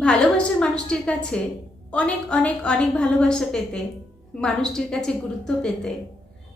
ভালোবাসার মানুষটির কাছে অনেক অনেক অনেক ভালোবাসা পেতে, মানুষটির কাছে গুরুত্ব পেতে,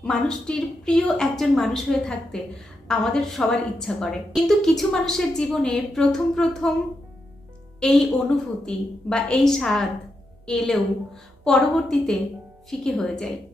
মানুষটির প্রিয় একজন মানুষ হয়ে থাকতে আমাদের সবার ইচ্ছা করে। কিন্তু কিছু মানুষের জীবনে প্রথম প্রথম এই অনুভূতি বা এই স্বাদ এলেও পরবর্তীতে ফিকে হয়ে যায়।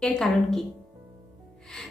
এর কারণ কি?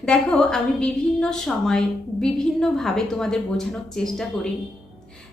দেখো, আমি বিভিন্ন সময় বিভিন্নভাবে তোমাদের বোঝানোর চেষ্টা করি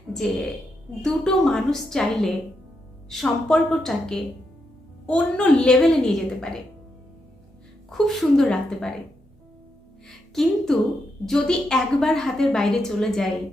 যে দুটো মানুষ চাইলে সম্পর্কটাকে অন্য লেভেলে নিয়ে যেতে পারে। খুব সুন্দর রাখতে পারে। কিন্তু যদি একবার হাতের বাইরে চলে যায়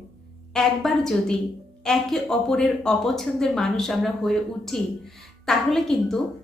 একবার যদি একে অপরের অপছন্দের মানুষ আমরা হয়ে উঠি, তাহলে কিন্তু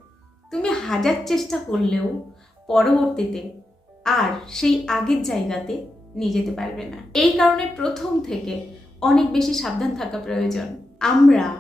তুমি হাজার চেষ্টা করলেও পরবর্তীতে আর সেই আগের জায়গাতে নিয়ে যেতে পারবে না। এই কারণে প্রথম থেকে অনেক বেশি সাবধান থাকা প্রয়োজন। আমরা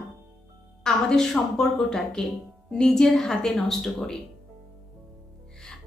আমাদের সম্পর্কটাকে নিজের হাতে নষ্ট করি।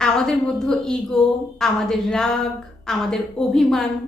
আমাদের মধ্যে ইগো আমাদের রাগ, আমাদের অভিমান,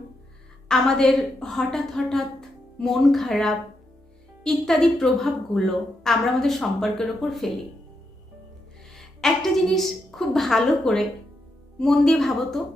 আমাদের হঠাৎ হঠাৎ মন খারাপ ইত্যাদি প্রভাবগুলো আমরা আমাদের সম্পর্কের ওপর ফেলি। একটা জিনিস খুব ভালো করে মন দিয়ে ভাবো তো।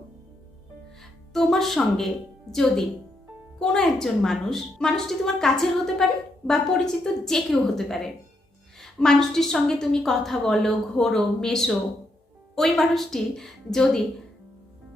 তোমার সঙ্গে যদি কোনো একজন মানুষ, মানুষটি তোমার কাছের হতে পারে বা পরিচিত যে কেউ হতে পারে। মানুষটির সঙ্গে তুমি কথা বলো, ঘোরো, মেশো। ওই মানুষটি যদি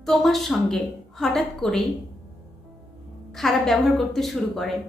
তোমার সঙ্গে হঠাৎ করেই খারাপ ব্যবহার করতে শুরু করে,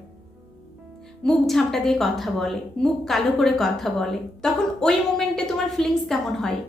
মুখ ঝামটা দিয়ে কথা বলে, মুখ কালো করে কথা বলে, তখন ওই মোমেন্টে তোমার ফিলিংস কেমন হয়?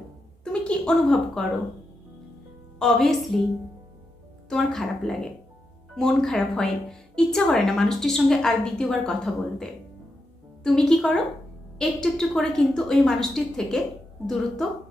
তুমি কি অনুভব করো? অবভিয়াসলি তোমার খারাপ লাগে। মন খারাপ হয়, ইচ্ছা করে না মানুষটির সঙ্গে আর দ্বিতীয়বার কথা বলতে। তুমি কি করো? একটু একটু করে কিন্তু ওই মানুষটির থেকে দূরত্ব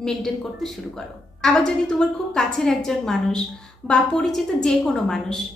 মেনটেন করতে শুরু করো। আবার যদি তোমার খুব কাছের একজন মানুষ বা পরিচিত যে কোনো মানুষ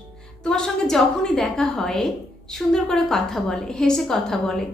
তোমার সঙ্গে যখনই দেখা হয়, সুন্দর করে কথা বলে, হেসে কথা বলে,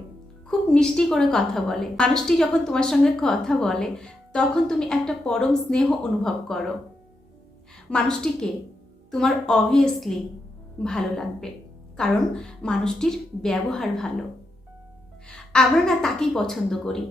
খুব মিষ্টি করে কথা বলে, মানুষটি যখন তোমার সঙ্গে কথা বলে, তখন তুমি একটা পরম স্নেহ অনুভব করো। মানুষটিকে তোমার অবভিয়াসলি ভালো লাগবে, কারণ মানুষটির ব্যবহার ভালো। আমরা না তাকেই পছন্দ করি,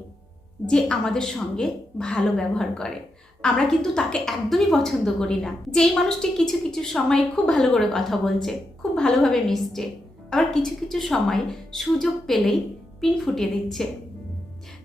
যে আমাদের সঙ্গে ভালো ব্যবহার করে। আমরা কিন্তু তাকে একদমই পছন্দ করি না। যেই মানুষটি কিছু কিছু সময় খুব ভালো করে কথা বলছে, খুব ভালোভাবে মিশছে, আবার কিছু কিছু সময় সুযোগ পেলেই পিন ফুটিয়ে দিচ্ছে,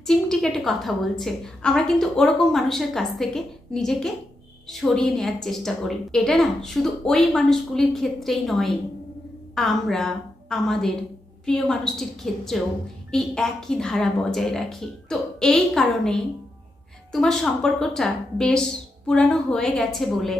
চিমটি কেটে কথা বলছে। আমরা কিন্তু ওরকম মানুষের কাছ থেকে নিজেকে সরিয়ে নেওয়ার চেষ্টা করি। এটা না শুধু ওই মানুষগুলির ক্ষেত্রেই নয়, আমরা আমাদের প্রিয় মানুষটির ক্ষেত্রেও এই একই ধারা বজায় রাখি। তো এই কারণে তোমার সম্পর্কটা বেশ পুরানো হয়ে গেছে বলে,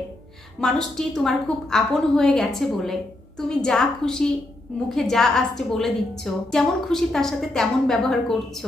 মানুষটি তোমার খুব আপন হয়ে গেছে বলে, তুমি যা খুশি মুখে যা আসছে বলে দিচ্ছ। যেমন খুশি তার সাথে তেমন ব্যবহার করছ।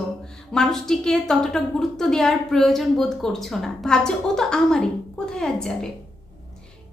মানুষটিকে ততটা গুরুত্ব দেওয়ার প্রয়োজন বোধ করছ না। ভাবছ, ও তো আমারই, কোথায় আর যাবে?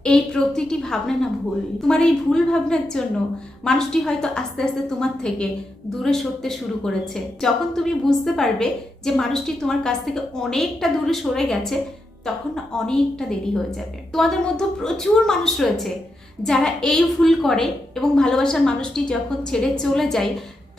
এই প্রতিটি ভাবনা না ভুল। তোমার এই ভুল ভাবনার জন্য মানুষটি হয়তো আস্তে আস্তে তোমার থেকে দূরে সরতে শুরু করেছে। যখন তুমি বুঝতে পারবে যে মানুষটি তোমার কাছ থেকে অনেকটা দূরে সরে গেছে, তখন অনেকটা দেরি হয়ে যাবে। তোমাদের মধ্যে প্রচুর মানুষ রয়েছে। যারা এই ভুল করে এবং ভালোবাসার মানুষটি যখন ছেড়ে চলে যায়,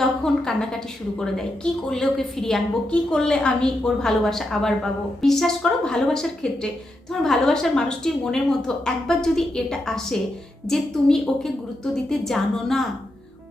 তখন কান্নাকাটি শুরু করে দেয়। কি করলে ওকে ফিরিয়ে আনব? কি করলে আমি ওর ভালোবাসা আবার পাবো? বিশ্বাস করো, ভালোবাসার ক্ষেত্রে তোমার ভালোবাসার মানুষটির মনের মধ্যে একবার যদি এটা আসে যে তুমি ওকে গুরুত্ব দিতে জানো না,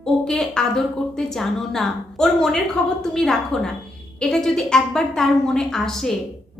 ওকে আদর করতে জানো না, ওর মনের খবর তুমি রাখো না, এটা যদি একবার তার মনে আসে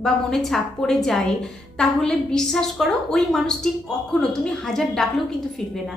বা মনে ছাপ পড়ে যায়, তাহলে বিশ্বাস করো ওই মানুষটি কখনো, তুমি হাজার ডাকলেও কিন্তু ফিরবে না।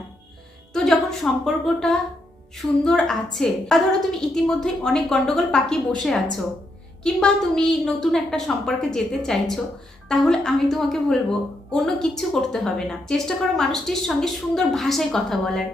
তো যখন সম্পর্কটা সুন্দর আছে, বা ধরো তুমি ইতিমধ্যেই অনেক গন্ডগোল পাকিয়ে বসে আছো, কিংবা তুমি নতুন একটা সম্পর্কে যেতে চাইছো, তাহলে আমি তোমাকে বলব, অন্য কিচ্ছু করতে হবে না। চেষ্টা করো মানুষটির সঙ্গে সুন্দর ভাষায় কথা বলার।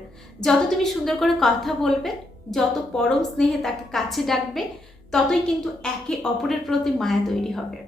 যত তুমি সুন্দর করে কথা বলবে, যত পরম স্নেহে তাকে কাছে ডাকবে, ততই কিন্তু একে অপরের প্রতি মায়া তৈরি হবে।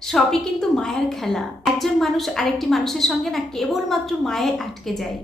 সবই কিন্তু মায়ার খেলা। একজন মানুষ আরেকটি মানুষের সঙ্গে না কেবলমাত্র মায়ে আটকে যায়।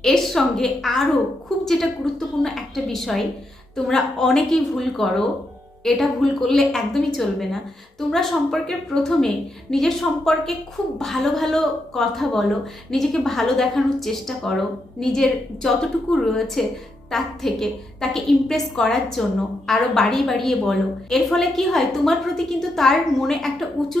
এর সঙ্গে আরও খুব যেটা গুরুত্বপূর্ণ একটা বিষয়, তোমরা অনেকেই ভুল করো। এটা ভুল করলে একদমই চলবে না। তোমরা সম্পর্কের প্রথমে নিজের সম্পর্কে খুব ভালো ভালো কথা বলো, নিজেকে ভালো দেখানোর চেষ্টা করো, নিজের যতটুকু রয়েছে তার থেকে, তাকে ইমপ্রেস করার জন্য আরও বাড়িয়ে বাড়িয়ে বলো। এর ফলে কি হয়, তোমার প্রতি কিন্তু তার মনে একটা উঁচু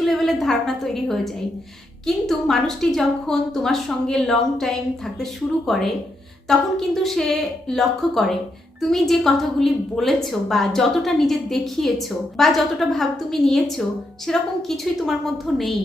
লেভেলের ধারণা তৈরি হয়ে যায়। কিন্তু মানুষটি যখন তোমার সঙ্গে লং টাইম থাকতে শুরু করে, তখন কিন্তু সে লক্ষ্য করে, তুমি যে কথাগুলি বলেছ বা যতটা নিজে দেখিয়েছো বা যতটা ভাব তুমি নিয়েছো, সেরকম কিছুই তোমার মধ্যে নেই।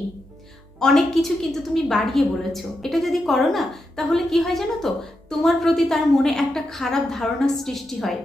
অনেক কিছু কিন্তু তুমি বাড়িয়ে বলেছ। এটা যদি করো না, তাহলে কি হয় জানো তো? তোমার প্রতি তার মনে একটা খারাপ ধারণা সৃষ্টি হয়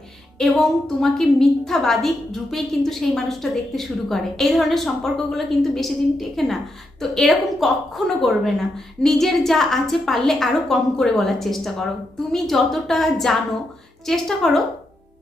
এবং তোমাকে মিথ্যাবাদী রূপেই কিন্তু সেই মানুষটা দেখতে শুরু করে। এই ধরনের সম্পর্কগুলো কিন্তু বেশি দিন টেকে না। তো এরকম কখনো করবে না। নিজের যা আছে পারলে আরও কম করে বলার চেষ্টা করো। তুমি যতটা জানো, চেষ্টা করো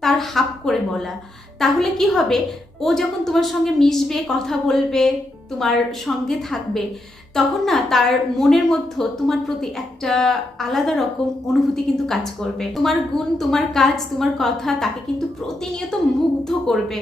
তার হাফ করে বলা। তাহলে কি হবে? ও যখন তোমার সঙ্গে মিশবে, কথা বলবে তোমার সঙ্গে থাকবে, তখন না তার মনের মধ্যে তোমার প্রতি একটা আলাদা রকম অনুভূতি কিন্তু কাজ করবে। তোমার গুণ, তোমার কাজ, তোমার কথা তাকে কিন্তু প্রতিনিয়ত মুগ্ধ করবে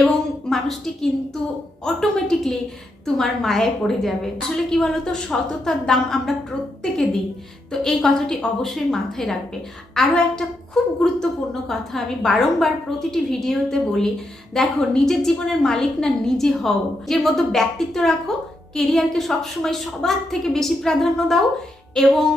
এবং মানুষটি কিন্তু অটোমেটিকলি তোমার মায়ায় পড়ে যাবে। আসলে কি বলতো, সততার দাম আমরা প্রত্যেকে দিই। তো এই কথাটি অবশ্যই মাথায় রাখবে। আরও একটা খুব গুরুত্বপূর্ণ কথা। আমি বারংবার প্রতিটি ভিডিওতে বলি, দেখো, নিজের জীবনের মালিক না নিজে হও। নিজের মতো ব্যক্তিত্ব রাখো কেরিয়ারকে সবসময় সবার থেকে বেশি প্রাধান্য দাও এবং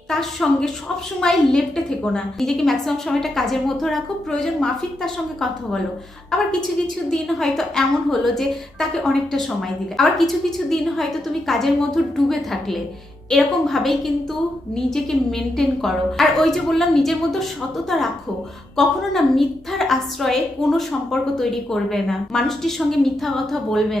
তার সঙ্গে সব সময় লেফটে থেকো না। নিজেকে ম্যাক্সিমাম সময়টা কাজের মধ্যে রাখো, প্রয়োজন মাফিক তার সঙ্গে কথা বলো। আবার কিছু কিছু দিন হয়তো এমন হলো যে তাকে অনেকটা সময় দিলে। আবার কিছু কিছু দিন হয়তো তুমি কাজের মধ্যে ডুবে থাকলে। এরকম ভাবেই কিন্তু নিজেকে মেনটেন করো। আর ওই যে বললাম, নিজের মধ্যে সততা রাখো। কখনো না মিথ্যার আশ্রয়ে কোনো সম্পর্ক তৈরি করবে না। মানুষটির সঙ্গে মিথ্যা কথা বলবে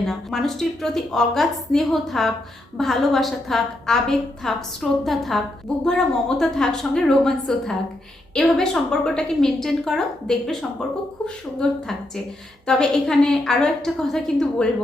না। মানুষটির প্রতি অগাধ স্নেহ থাক, ভালোবাসা থাক, আবেগ থাক, শ্রদ্ধা থাক, বুক ভরা মমতা থাক, সঙ্গে রোমান্সও থাক। এভাবে সম্পর্কটাকে মেনটেন করো, দেখবে সম্পর্ক খুব সুন্দর থাকছে। তবে এখানে আরও একটা কথা কিন্তু বলব,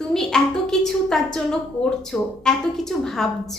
তুমি এত কিছু তার জন্য করছ, এত কিছু ভাবছ,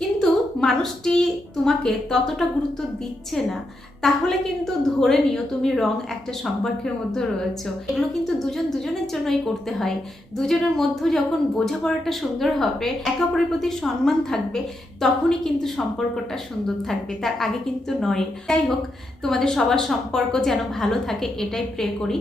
কিন্তু মানুষটি তোমাকে ততটা গুরুত্ব দিচ্ছে না। তাহলে কিন্তু ধরে নিও তুমি রং একটা সম্পর্কের মধ্যে রয়েছো। এগুলো কিন্তু দুজন দুজনের জন্যই করতে হয়। দুজনের মধ্যে যখন বোঝাপড়াটা সুন্দর হবে, একে অপরের প্রতি সম্মান থাকবে, তখনই কিন্তু সম্পর্কটা সুন্দর থাকবে। তার আগে কিন্তু নয়। যাই হোক, তোমাদের সবার সম্পর্ক যেন ভালো থাকে, এটাই প্রে করি।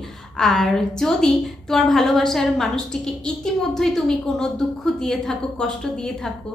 আর যদি তোমার ভালোবাসার মানুষটিকে ইতিমধ্যেই তুমি কোনো দুঃখ দিয়ে থাকো, কষ্ট দিয়ে থাকো,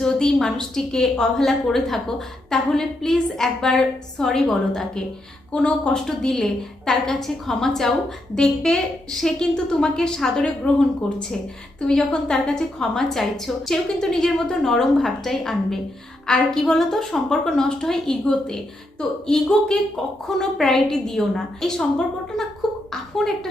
যদি মানুষটিকে অবহেলা করে থাকো, তাহলে প্লিজ একবার সরি বলো। তাকে। কোনো কষ্ট দিলে তার কাছে ক্ষমা চাও। দেখবে সে কিন্তু তোমাকে সাদরে গ্রহণ করছে। তুমি যখন তার কাছে ক্ষমা চাইছো, সেও কিন্তু নিজের মতো নরম ভাবটাই আনবে। আর কি বলতো, সম্পর্ক নষ্ট হয় ইগোতে। তো ইগোকে কখনো প্রায়োরিটি দিও না। এই সম্পর্কটা না খুব আপন একটা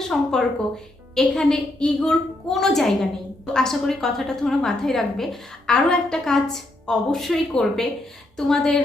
সম্পর্ক। এখানে ইগোর কোনো জায়গা নেই। তো আশা করি কথাটা তোমরা মাথায় রাখবে। আরও একটা কাজ অবশ্যই করবে। তোমাদের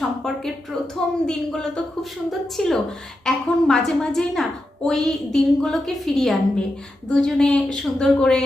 সম্পর্কের প্রথম দিনগুলো তো খুব সুন্দর ছিল। এখন মাঝে মাঝেই না ওই দিনগুলোকে ফিরিয়ে আনবে। দুজনে সুন্দর করে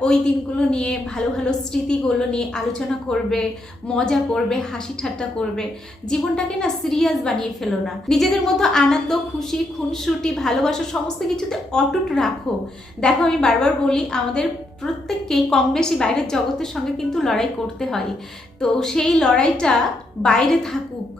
ওই দিনগুলো নিয়ে ভালো ভালো স্মৃতিগুলো নিয়ে আলোচনা করবে, মজা করবে, হাসি ঠাট্টা করবে। জীবনটাকে না সিরিয়াস বানিয়ে ফেলো না। নিজেদের মতো আনন্দ, খুশি, খুনসুটি, ভালোবাসা সমস্ত কিছুতে অটুট রাখো। দেখো, আমি বারবার বলি, আমাদের প্রত্যেককেই কম বেশি বাইরের জগতের সঙ্গে কিন্তু লড়াই করতে হয়। তো সেই লড়াইটা বাইরে থাকুক।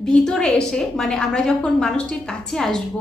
ভিতরে এসে মানে আমরা যখন মানুষটির কাছে আসব,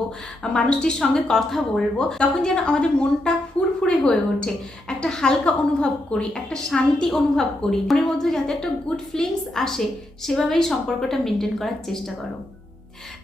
মানুষটির সঙ্গে কথা বলব, তখন যেন আমাদের মনটা ফুরফুরে হয়ে ওঠে। একটা হালকা অনুভব করি, একটা শান্তি অনুভব করি। মনের মধ্যে যাতে একটা গুড ফিলিংস আসে, সেভাবেই সম্পর্কটা মেনটেন করার চেষ্টা করো।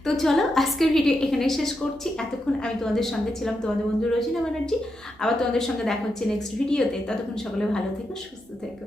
তো চলো, আজকের ভিডিও এখানে শেষ করছি। এতক্ষণ আমি তোমাদের সঙ্গে ছিলাম তোমাদের বন্ধু রোজিনা ব্যানার্জি। আবার তোমাদের সঙ্গে দেখা হচ্ছে নেক্সট ভিডিওতে ততক্ষণ সকলে ভালো থেকো, সুস্থ থেকো।